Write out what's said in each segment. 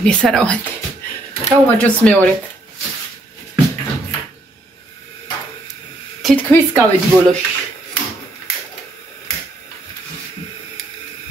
მესარავანდი. გაუმაჯოს მეორე. თითქმის გავედი ბოლოში.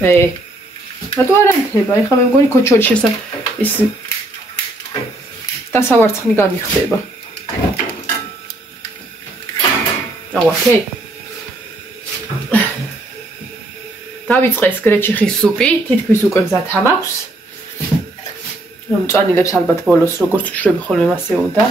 ე რატო არ ანთება? ეხლა მე მგონი ქოჩორი შესა ის დასავარცხნი გამიხდება. აუ, ოკეი. დავიწყეს გრეჩიხის სუპი, თითქმის უკვე მზად ამაქვს. მომწანილებს ალბათ ბოლოს როგორც ვშვები ხოლმე მასე უნდა.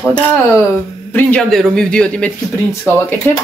ხო და ბრინჯამდე რომ მივდიოდი მეთქი ბრინჯს გავაკეთებ.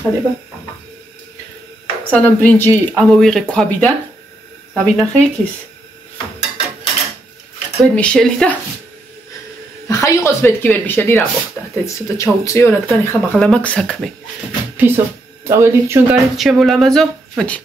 ხარება. სანამ ბრინჯი ამოვიღე ქვაბიდან, დავინახე იქ ის. ვერ მიშელი და ხა იყოს მეთქი ვერ მიშელი რა მოხდა? ეს ცოტა ჩაუწიო, რადგან ეხა მაღლა მაქვს საქმე. ფისო, წავედი ჩვენ გარეთ შემოლამაზო. მოდი.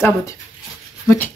წამოდი. მოდი.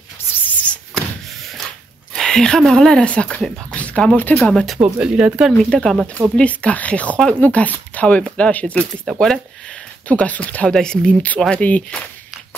ეხა მაღლა რა საქმე მაქვს? გამორთე გამათბობელი, რადგან მინდა გამათბობლის გახეხვა, ну გასთავება რა შეძლებს და ყვარად. თუ გასუფთავდა ის მიმწვარი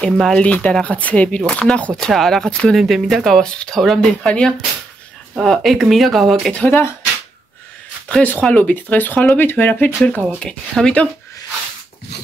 ემალი და რაღაცეები რო ნახოთ რა, რაღაც დონემდე მინდა გავასუფთავ, რამდენი ხანია ეგ მინდა გავაკეთო და დღეს ხვალობით, დღეს ხვალობით ვერაფერს ვერ გავაკეთე. ამიტომ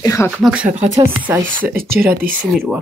ეხა აქ მაგ სადღაცას აი ეს ჯერად ისინი როა.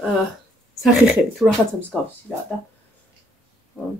აა სახეხები თუ რაღაცა მსგავსი რა და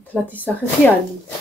თლათის სახეხი არ მინდა.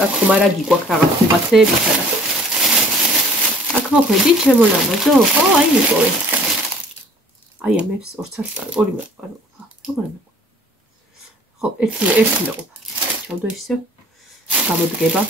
აქ ხომარაგი გვაქვს რაღაც ფუბაცეები და აქ მოხედი ჩემო ლამაზო? ხო, აი მიყოვე. აი ამებს ორცალს ორი მეყვა. როგორ მე? ხო, ერთი ერთი მეყვა. ჩავდო ისე. გამოდგება.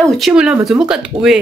და უჩიმო ლამაზო მოკატყვე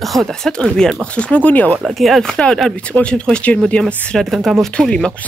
ხო და საწუნები არ მახსოვს მეგონია ვალაგე არ რა არ ვიცი ყოველ შემთხვევაში ჯერ მოდი ამას რადგან გამორთული მაქვს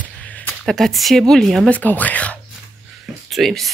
და გაციებული ამას გავხეხა. წვიმს.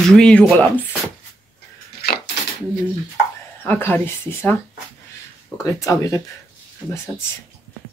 ჟვინ როლამს აქ არის ისა მოკლედ წავიღებ ამასაც.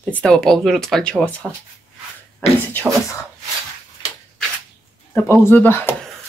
მეც დავაპაუზო რომ წყალი ჩავასხა. ან ისე ჩავასხა. და პაუზება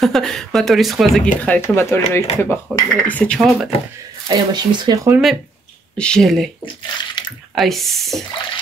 მოტორის ხვაზე გითხარით რომ მოტორი რო იქნება ხოლმე ისე ჩავაბატე აი ამაში მისხია ხოლმე ჟელე. აი ეს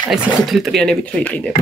აი ეს ხუთლიტრიანებით რო იყიდებ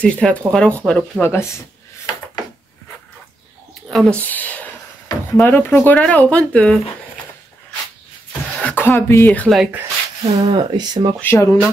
ზირთად ხო არა ხმარობ მაგას? ამას ხმარობ როგორ არა ოღონდ ქვაბი ეხლა იქ ისე მაქვს ჟარუნა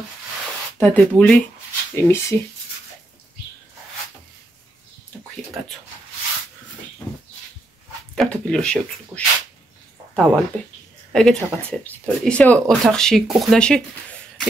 დადებული იმისი. და ქვია კაცო კარტოფილი რო შევწვი გუში. დავალბე. ეგეც რაღაცებს, თორე ისე ოთახში კუხნაში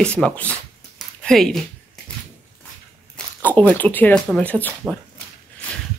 ის მაქვს. ფეირი. ყოველ წუთიერად რომელსაც ხმარ.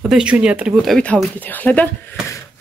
მოდეს ჩვენი ატრიბუტები თავიდით ახლა და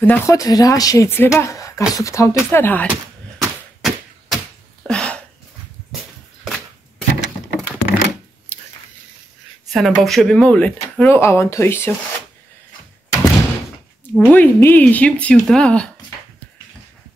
ვნახოთ რა შეიძლება გასუფთავდეს და რა არის. სანამ ბავშვები მოვლენ, რომ ავანთო ისევ უი, მი, იმციუდა.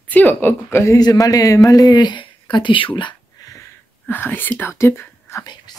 ციო, კოკო, ის მალე, მალე კათიშულა. აჰა, ისე დავდებ ამებს.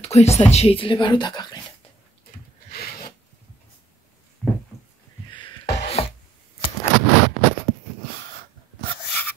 თქვენსაც შეიძლება რომ დაგაყენოთ.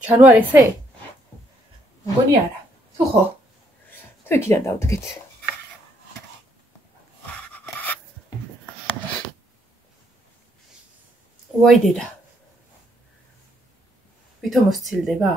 ჩანო არ ესე? მგონი არა. თუ ხო? თუ იქიდან დავდგეთ. ვაი დედა. ვითომ მოსცილდება?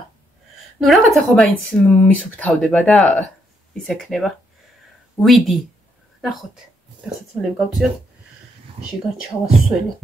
ნუ რაღაცა ხო მაინც მისუფთავდება და ის ეკნება. ვიდი. ნახოთ. ფეხსაცმელები გავწიოთ. შიგან ჩავასვენოთ.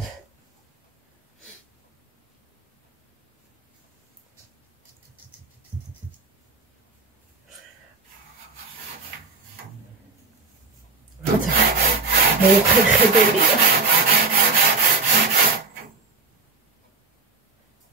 მოხერხებელია.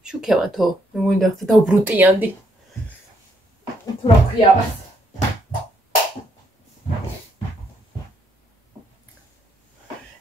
შუქევათო მე მინდა ხა დაუბრუტიანდი თუ რა ქვია მას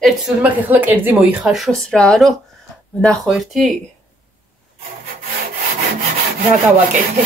ერთ სულ მაგ ახლა კერძი მოიხარშოს რა რო ნახო ერთი. რა გავაკეთე?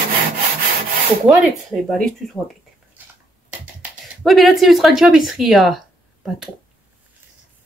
გვარეცლება რისთვის ვაკეთებ? ვები რაც ის წყალჩაბის ხია ბატო.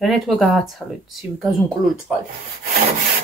რანეთო გააცალეთ ცივი გაზუნკლული წყალი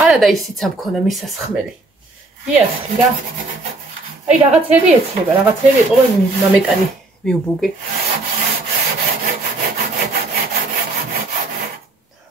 არა და ისიც ამ ქონა მისასხმელი. იასხი რა აი რაღაცები ეცნება რაღაცები ეტყობა მამეტანი მიუბუგე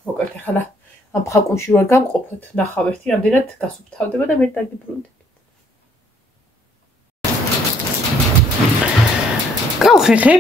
მოკლედ ახლა ამ ფხაკუნში ვარ გამყოფოთ ნახავერთი რამდენად გასუფთავდება და მე დაგიბრუნდები გავხეხე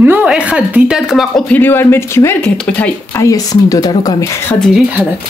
ნუ ეხა დიდად კმაყოფილი ვარ მეთქი ვერ გეტყვით. აი აი ეს მინდოდა რომ გამიხეხა ძირითადად.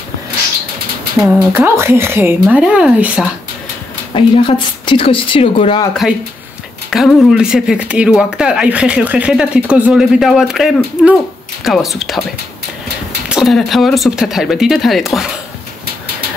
გავხეხე მაგრამ ისა. აი რაღაც თითქოს იცი როგორ აქვს აი გამურულის ეფექტი რო აქვს და აი ხეხე ხეხე და თითქოს ზოლები დავატყე. ნუ გავასუფთავე. წყდა და თავარო სუფთად არის, დიდად არ ეტყობა.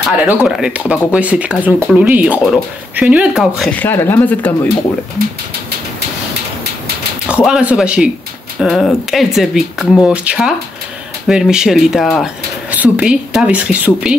არა, როგორ არ ეტყობა, გოგო ესეთი გაზუნკლული იყო, რომ შვენივრად გავხეხე, არა, ლამაზად გამოიყურება. ამასობაში კერძები მორჩა, ვერმიშელი და სუპი, დავისხი სუპი,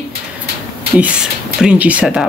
ის ბრინჯისა და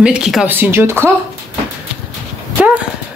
მეთქი გავსინჯო თქო და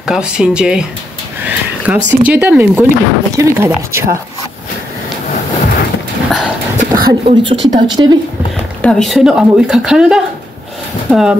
გავსინჯე. გავსინჯე და მე მგონი ვიღაცები გადარჩა. ახალი ორი წუთი დავჭდები დავისვენო ამოვიქაქანო და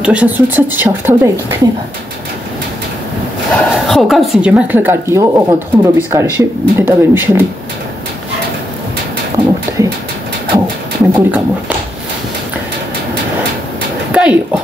მტვერსაც როდესაც ჩავრთავ და ეკიქნება ხო, გავსინჯე, მართლა კარგი იყო, ოღონდ ხუმრობის გარეშე დედა ვერ მიშელი. გამორთე. ხო, მეგორი გამორთე. კაი იყო.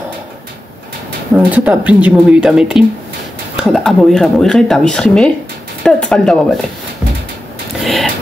ცოტა ბრინჯი მომივიდა მეტი. ხო და ამოვიღე, მოვიღე, დავისხი მე და წყალი დავაბადე.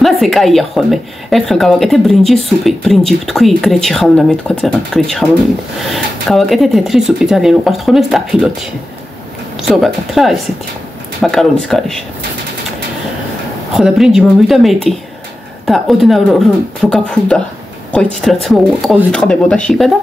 მასე კაია ხოლმე. ერთხელ გავაკეთე ბრინჯის სუპი. ბრინჯი ვთქვი, გრეჩი ხავნა მეთქვა წეღა, გრეჩი ხავნა მივიდა. გავაკეთე თეთრი სუპი, ძალიან უყვარს ხოლმე სტაფილოთი. ზოგადად რა ისეთი. მაკარონის garaში. ხო და ბრინჯი მომივიდა მეტი. და ოდნავ რო გაფულდა, ხო იცით რაც მოყოლზი ტყდებოდა შიგა და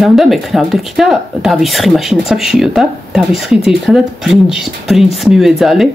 რა უნდა მექნავდე კი და დავისხი მაშინაც აფშიო და დავისხი ძირთადად ბრინჯის ბრინჯს მივეძალე.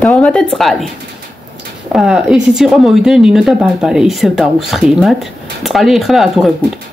დავამატე წყალი. ისიც იყო მოვიდნენ ნინო და ბარბარე ისევ დაუსხი მათ წყალი ეხლა აზუღებული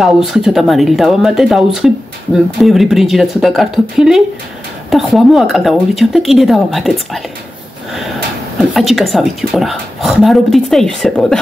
დაუსხი ცოტა მარილი დავამატე დაუსხი ბევრი ბრინჯი და ცოტა კარტოფილი და ხვა მოაკალდა ორი ჯერ და კიდე დავამატე წყალი აჯიკასავით იყო რა ხმარობდით და ივსებოდა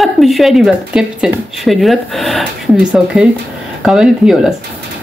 შვენივრად გეფცენ შვენივრად შვინის ოკეი გავალით იოლას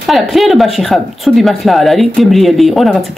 არა, ფლიერებაში ხა ცუდი მართლა არ არის, გემრიელი იყო, რაღაცა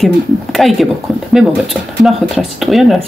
კაი გებო ქონდა. მე მომეწონა. ნახოთ რა სიტყვიან, რა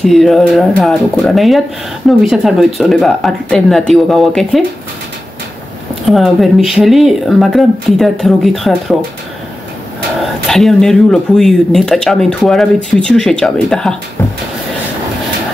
რა როგორანაირად. ნუ ვისაც არ მოიწონება ალტერნატივა გავაკეთე. აა ვერმიშელი, მაგრამ დიდად რო გითხრათ, რომ ძალიან ნერვიულობ, უი, ნეტა ჭამენ თუ არა, ვიცი, ვიცი რომ შეჭამენ და ჰა.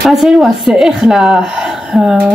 ასე რომ ასე, ეხლა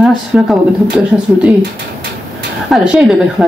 რას რა გავაკეთე ოპტოშას რუტი? არა, შეიძლება ეხლა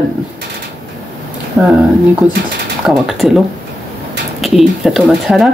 ნიკოზით გავაგრძელო. კი, რატომაც არა.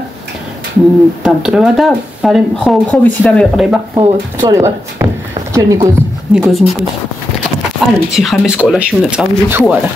დამტრევა და ბარემ ხო ხო ვიცი და მეყრება. ხო, სწორი ვარ. ჯერ ნიკოზ, ნიკოზ, ნიკოზ. არ ვიცი ხა მე სკოლაში უნდა წავიდე თუ არა.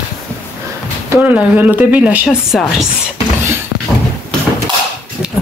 თორე ველოდები ლაშას ზარს.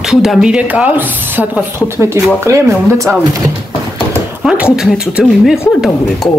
თუ და მირეკავს, სადღაც 15 ვაკლია მე უნდა წავიდე. ან 15 წუთზე ვიმე ხო დაურეკო.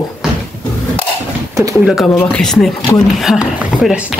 და ტყუილა გამოვაქესნე მგონი ჰა ვერასი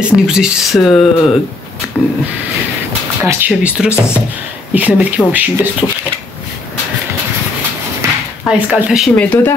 ეს ნიგზის გარჩევის დროს იქნება მეთქი მომშივდეს ტყუილა აი ეს კალთაში მედო და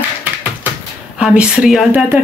ამის რიალდა და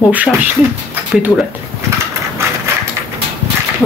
მოვშაშლი ბედურად.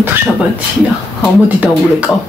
ოთხშაბათია ამოდი დაურეკავ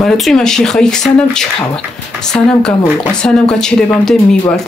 მაგრამ წვიმაში ხა იქ სანამ ჩავალ სანამ გამოვიყვა სანამ გაჩერებამდე მივალთ.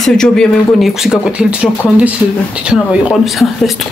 ისე ჯობია მე მგონი 6 გაკვეთილიც რო გქონდეს თვითონ ამოიყონოს რესტო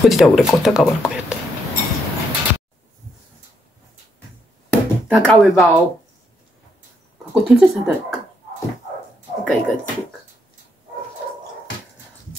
ხოდი დაურეკოთ და გავარკვიოთ დაკავებაო. გაკვეთილზე სადაა კაი გაიციქ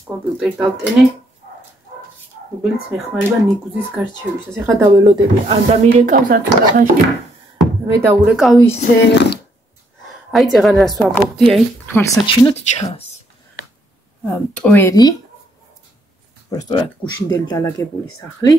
კომპიუტერი დავტენე. რომელიც მეხმარება ნიგუზის გარჩევისას. ეხლა დაველოდები. ან დამირეკავს ან ცოტა ხანში მე დაურეკავ ისე. აი წეგან რას ვამბობდი? აი თვალსაჩინოთ ჩანს. მტვერი პროსტორად გუშინდელი დალაგებული სახლი.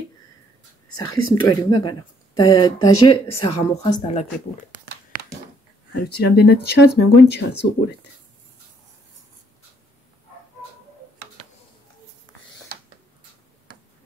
სახლის მტვერი უნდა განახო. და დაჟე საღამო ხანს დალაგებული. არ ვიცი რამდენად ჩანს, მე მგონი ჩანს უყურეთ.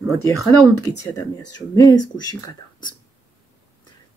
მოდი ახლა და უმტკიცე ადამიანს რომ მე ეს გუში გადავწ.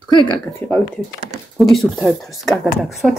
თქვენ კარგად იყავით ერთი. მოგისუფთავებთ რომ კარგად აქვსვათ.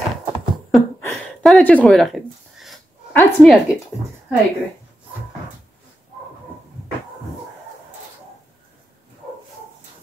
და რა შეიძლება ვერ ახედო. აც გეტყვით. აი ეგრე.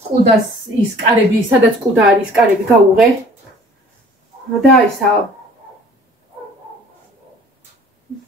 კუდას ის კარები, სადაც კუდა არის, კარები გაუღე. და ისა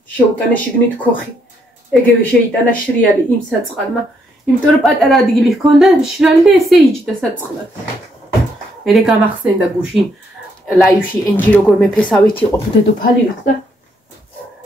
შეუტანე შიგნით ქოხი. ეგევე შეიტანა შრიალი იმ საწყალმა. იმიტომ რომ პატარა ადგილი ჰქონდა შრალი და ესე იჯდა საწყლად. მე გამახსენდა გუშინ ლაივში ენჯი როგორ მეფესავით იყო დედოფალი და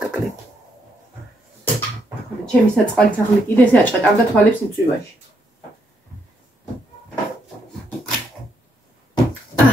კაკლი. ჩემი საწყალი სახლი კიდე ესე აჭყატავდა თვალებს იმწვივაში.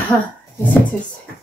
აჰა, ესეც ესე.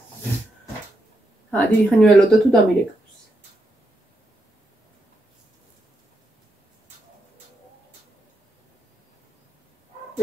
ადი ხანი ველოდო თუ დამირეკავს.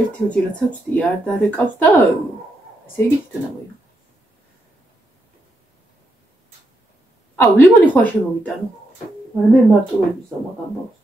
ერთი უჯი რაც აქვს დია არ დარეკავს და ესე იგი თვითონ ამოიღო. აუ, ლიმონი ხო შემოვიტანო. მაგრამ მე მარტოების ზომა გამბავს.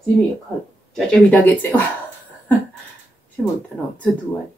ძიმია ხალ, ჭაჭები დაგეწევა. შემოვიტანო ცდუარი.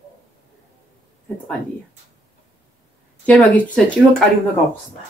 ცეწყალია. ჯერ მაგისთვის საჭირო კარი უნდა გავხსნა.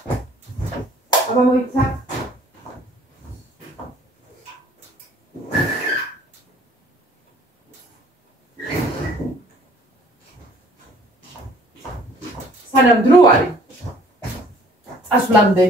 აბა მოიცა. სანამ დრო არის ასვლამდე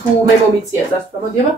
თუ მე მომიწია წასვლა მოდი აბა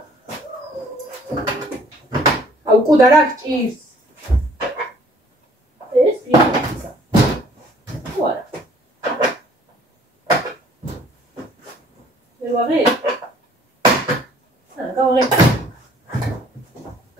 აუ კუდა რა გჭირს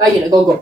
გაიგე გოგო.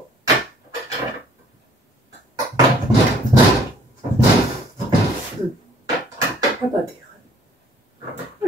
აბატი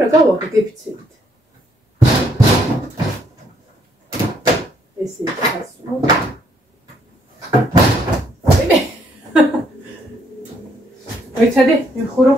რა გავაკეთე გეფიცებით. ესე ხასო ვეცადე მიხურო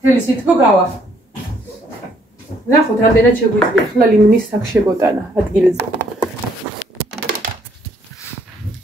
თელი სიტყვა გავა ნახოთ რამდენად შეგვიძლია. ახლა ლიმნის საქ შემოტანა ადგილზე.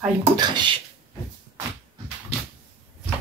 აი კუთხეში.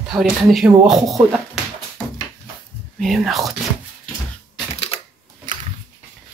თავი ახლა შემოვახუხო და მე ვნახოთ.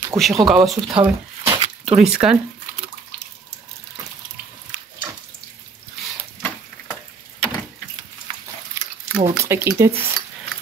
გუშინ ხო გავასუფთავე ტურისგან. მოუწყე კიდეც.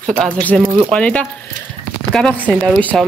ცოტა აზერზე მოვიყვანე და გამახსენდა რომ ისა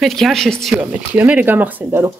მეთქი არ შესცივა მეთქი და მე გამახსენდა რომ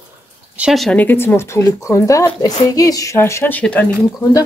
შარშან ეგეც მორთული მქონდა ესე იგი შარშან შეტანილი მქონდა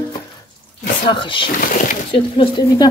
სახლში. ეცეთ ფლოსტები და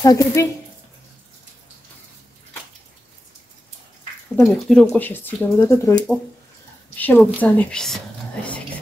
საგები და მეხდი რომ უკვე შესწიდებოდა და დრო იყო შემობძანების. ესე იგი.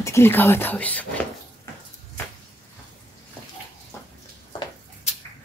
ადგილი გავათავისუფლე.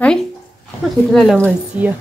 აი, მოდი და ლამაზია.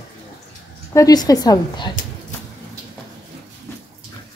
და ის ხესავით არის.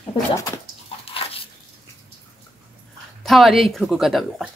აბა წა. თავარია იქ როგორ გადავიყვან.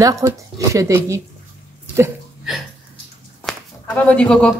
ნახოთ შედეგი. აბა მოდი გოგო.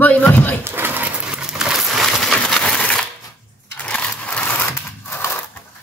მოი მოი მოი.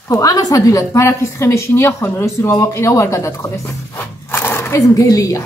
ხო, ამას ადვილად ბარაქის ხემეშინია ხოლმე, რომ ის რო ავაყირაო არ გადატყდეს. ეს მგელია.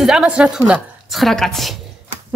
ამაზე ამას რა თუნდა 9 კაცი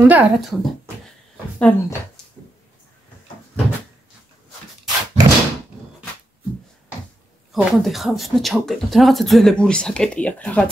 უნდა არა თუნდა არ უნდა ხო გონდა ხავშნა ჩავკეტოთ რაღაცა ძველებური საკეტი აქვს რაღაც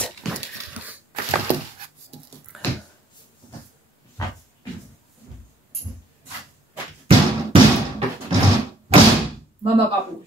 мама папу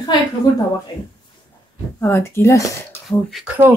ეხა ეგ როგორ დავაყენო? ამ ადგილას მოვიფიქრო.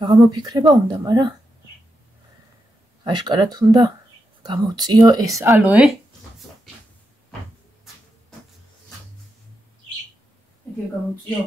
რაღა მოფიქრება უნდა, მაგრამ აშკარად უნდა გამოვწიო ეს ალოე. ეგ გამოვწიო.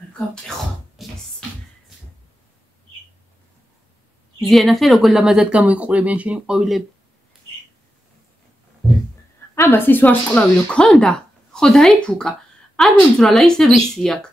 არ გავწიხო. ზიანახე როგორ ლამაზად გამოიყურებიან შენი ყვავილები. ამას ის ვარსკვლავი რო ქონდა, ხო დაიფუკა. არ მომძრალა ისე ვისი აქ.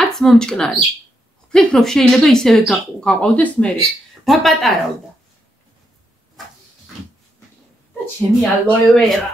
არც მომჭკნარი. ფიქრობ შეიძლება ისევე გაყავდეს მე. დაპატარავდა. და ჩემი ალოე ვერა.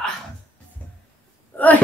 აი.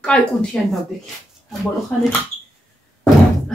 კაი კუნთიან დავდექი. ამბოლო ხანე.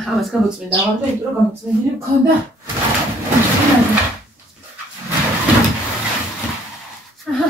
ამას გამოწმინდა ვარ და იმიტომ რომ გამოწმინდი მქონდა. აჰა.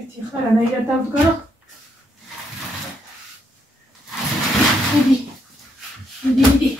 ერთი ხარა ნაირად დავდგარო. მიდი. მიდი, მიდი.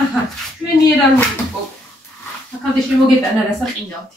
აჰა, ჩვენი ერალური იყო. ახალ შემოგეტანა რა საყინავთ.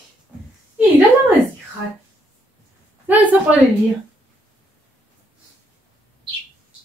ი, რა ლამაზი ხარ. რა საყვარელია.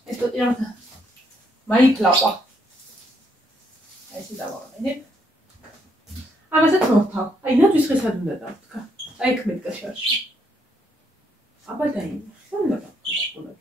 ეს თუ რაღაცა მაიკლაყვა. ესე დავაღმენე. ამასაც მოხდა. აი ნათვის ხესად უნდა დავთქა. აი ქმედკა შარში. აბა დაი. სანდა გქონდათ.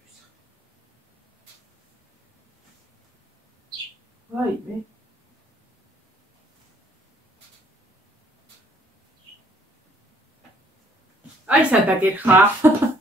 აი მე. აი სადაგერხა.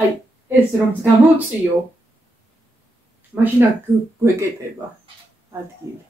აი ეს რომ გამოვწიო მაშინ გვეკეტება ადგილი.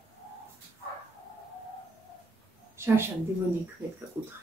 შაშან დივონი იქნეთ გაკუთხე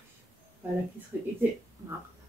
ბარაქის ხეკიძე მაგდა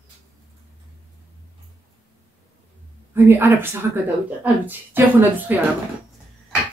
აი არაფერს აღარ გადავიდა. არ ვიცი. ჯეხონა დუცხი არა მაგ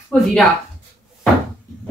მოდი რა.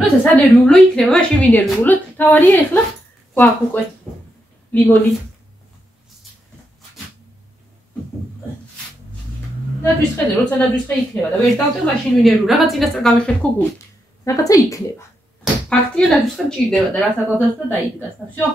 როცა სანერვულო იქნება მაშინ ვინერვულოთ თავარია ეხლა გვაქვს უკვე ლიმონი ნაძვის ხედე, როცა ნაძვის ხე იქნება და ვერ დავტევ მაშინ ვინერუ, რაღაც წინასწარ გავიხერხო გული. რაღაცა იქნება. ფაქტია ნაძვის ხე მჭირდება და რაც აკეთებს და დაიდგას და всё.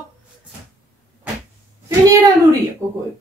გენერალურია გოგოი.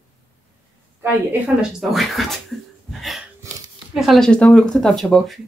კაია, ეხლა შეს დავურეკოთ. ეხლა შეს დავურეკოთ და დავჭა ბავშვი.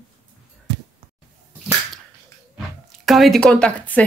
გავედი კონტაქტზე.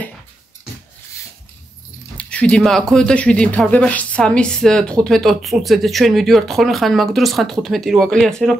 7 მააქო და 7 მთავრდება 3-ის 15 წუთზე და ჩვენ მივიდივართ ხოლმე ხან მაგ დროს ხან 15 როაკლი ასე რომ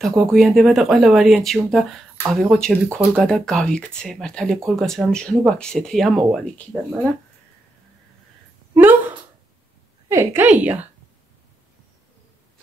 დაგვაგვიანდება და ყველა ვარიანტი უნდა ავიღოთ ჩემი კოლგა და გავიქცე. მართალია კოლგას რა მნიშვნელობა აქვს ესეთი ამოვალ იქიდან, მაგრამ ნუ ე, გაია.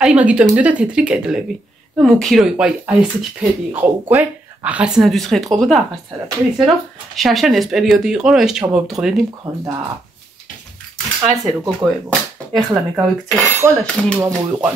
აი მაგიტომ მინდოდა თეთრი კედლები. და მუქი რო იყო, აი ესეთი ფერი იყო უკვე. აღარც ნაძვის ხედყობა და აღარც არაფერი, ისე რომ შაშან ეს პერიოდი იყო, რომ ეს ჩამოვდღდენი მქონდა. ასე რომ გოგოებო. ეხლა მე გავიქცე სკოლაში ნინო ამოვიყვან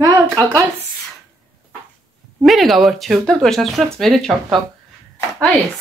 და კაკას მე რე გავარჩევ და ტვერსასურაც მე რე ჩავთავ. აი ეს.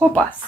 ჰოპას.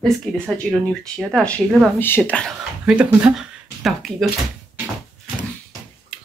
ეს კიდე საჭირო ნივთია და არ შეიძლება ამის შეტანა. ამიტომ უნდა დავკიდოთ.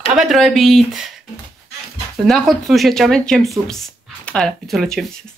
აბა დროებით ნახოთ თუ შეჭამეთ ჩემს სუპს არა ბიძოლა ჩემისას